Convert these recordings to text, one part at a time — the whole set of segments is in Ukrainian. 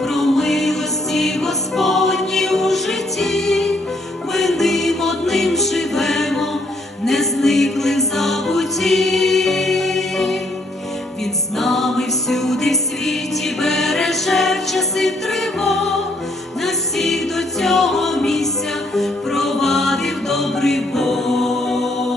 про милості Господні у житті, ми ним одним живемо, не зникли забуті, Він з нами всюди в світі береже часи тривог, на всіх до цього місця провадив добрий Бог.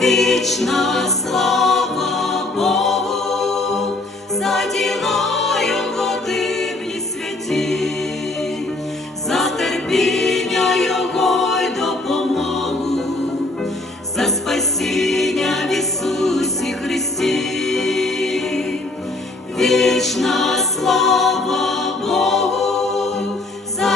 Вічна слава.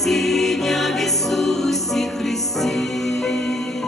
Спасіння в Ісусі Христі.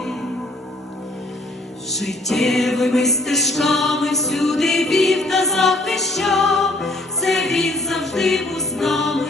Життєвими стежками всюди вів та захищав, це він завжди був з нами,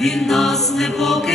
він нас не покидав,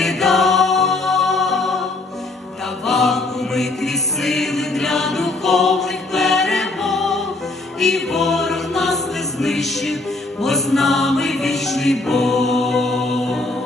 давав у битві сили для духовних перемог, і ворог нас не знищив, бо з нами вічний Бог.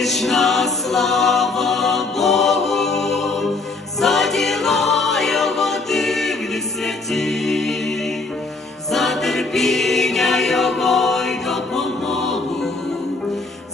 Вічна слава Богу, за діла Його дивні святі, за терпіння Його й допомогу,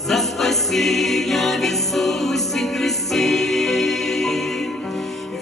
за спасіння в Ісусі Христі.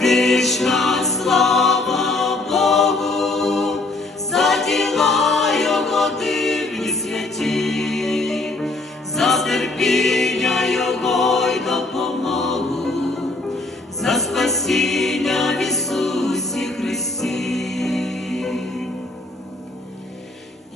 Вічна слава Богу, за діла Його дивні святі, за терпіння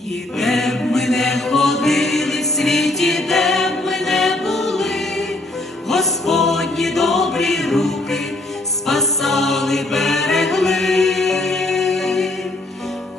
І де б ми не ходили в світі, де б ми не були, Господні добрі руки спасали, берегли,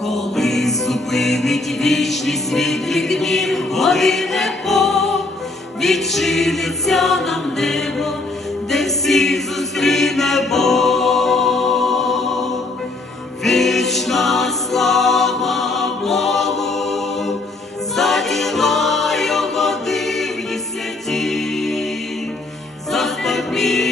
коли зупинить вічний світлі гнів, гори небо, відчиниться нам небо,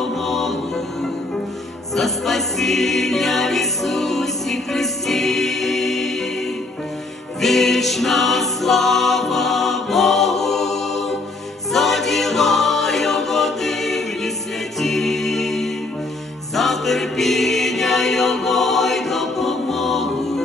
допомогу, за спасіння в Ісусі Христі. Вічна слава Богу, за діла Його дивні святі, за терпіння Його й допомогу,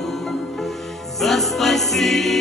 за спасіння.